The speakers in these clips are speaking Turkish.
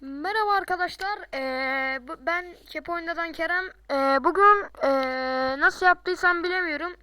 Merhaba arkadaşlar. Ee, bu- ben Kepoynda'dan Kerem. Ee, bugün ee, nasıl yaptıysam bilemiyorum.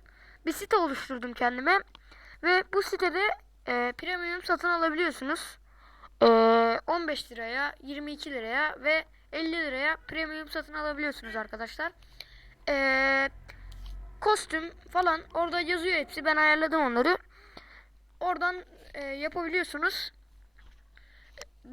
Bir site oluşturdum kendime. Ve bu sitede ee, premium satın alabiliyorsunuz. Ee, 15 liraya, 22 liraya ve 50 liraya premium satın alabiliyorsunuz arkadaşlar. Ee, kostüm falan orada yazıyor hepsi. Ben ayarladım onları. Oradan ee, yapabiliyorsunuz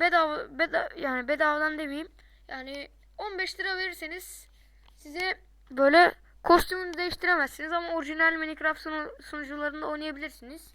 bedava, beda yani bedavadan demeyeyim. Yani 15 lira verirseniz size böyle kostümünü değiştiremezsiniz ama orijinal Minecraft sunu- sunucularında oynayabilirsiniz.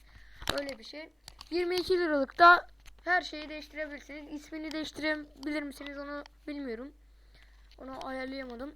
Öyle bir şey. 22 liralık da her şeyi değiştirebilirsiniz. İsmini değiştirebilir misiniz onu bilmiyorum. Onu ayarlayamadım.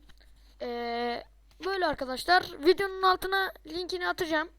Ee, böyle arkadaşlar. Videonun altına linkini atacağım.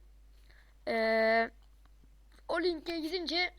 Ee, o linke gidince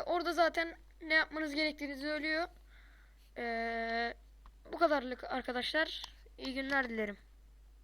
ee, orada zaten ne yapmanız gerektiğini söylüyor. Ee, bu kadarlık arkadaşlar. İyi günler dilerim.